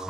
We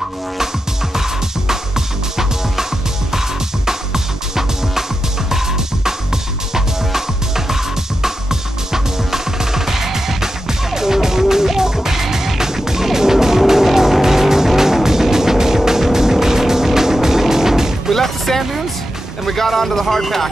left the sand dunes and we got onto the hard pack.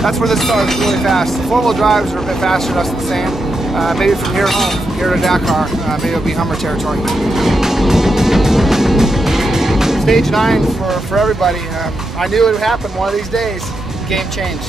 That's where this car is really fast. Four-wheel drives are a bit faster than us in the sand. Uh, maybe from here home, here to Dakar, uh, maybe it'll be Hummer territory. Stage 9 for, for everybody. Um, I knew it would happen one of these days. Game changed.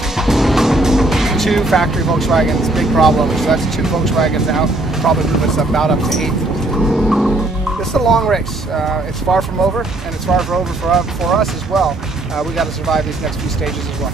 Two factory Volkswagens, big problem. So that's two Volkswagens out, probably move us about up to eighth. This is a long race. Uh, it's far from over, and it's far from over for, for us as well. Uh, we got to survive these next few stages as well.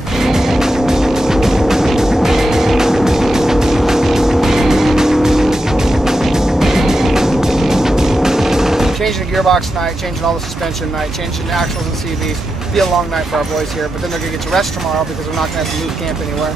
Changing the gearbox tonight, changing all the suspension tonight, changing the axles and CVs. Be a long night for our boys here, but then they're going to get to rest tomorrow because they're not going to have to move camp anywhere.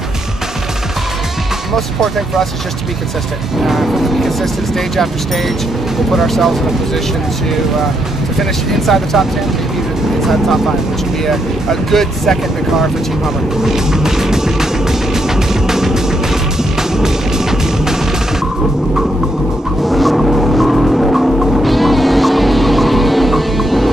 The most important thing for us is just to be consistent. Uh, be consistent stage after stage. We'll put ourselves in a position to uh, to finish inside the top 10, maybe even inside the top 5, which would be a, a good second in the car for Team Hummer.